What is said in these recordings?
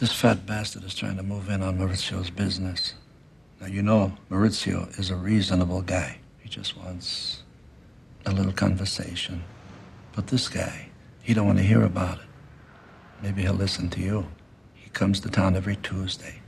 This fat bastard is trying to move in on Maurizio's business. Now, you know, Maurizio is a reasonable guy. He just wants a little conversation. But this guy, he don't want to hear about it. Maybe he'll listen to you. He comes to town every Tuesday.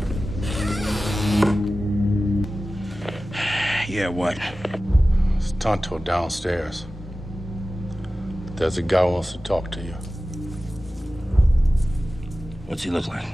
Yeah, what? It's Tonto downstairs. There's a guy who wants to talk to you. What's he look like?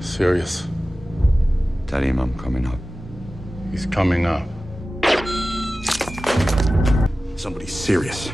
Serious. Tell him I'm coming up. He's coming up. Somebody serious.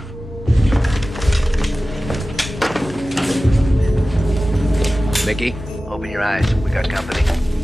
Mickey, open your eyes. We got company.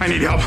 I need help.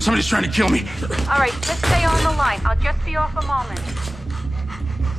Somebody's trying to kill me. All right, just stay on the line. I'll just be off a moment.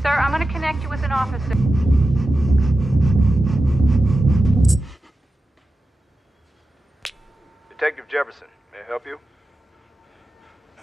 Sir, I'm going to connect you with an officer. Detective Jefferson, may I help you?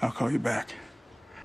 I'll call you back.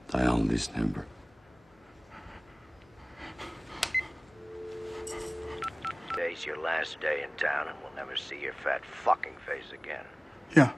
Dial this number. Today's your last day in town, and we'll never see your fat fucking face again. Yeah.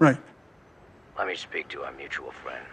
Right. Let me speak to our mutual friend.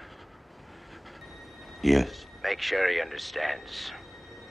Yes. Make sure he understands,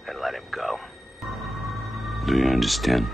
and let him go. Do you understand?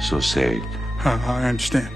So say it. Uh, I understand.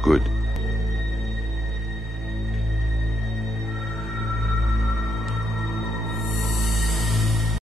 Good.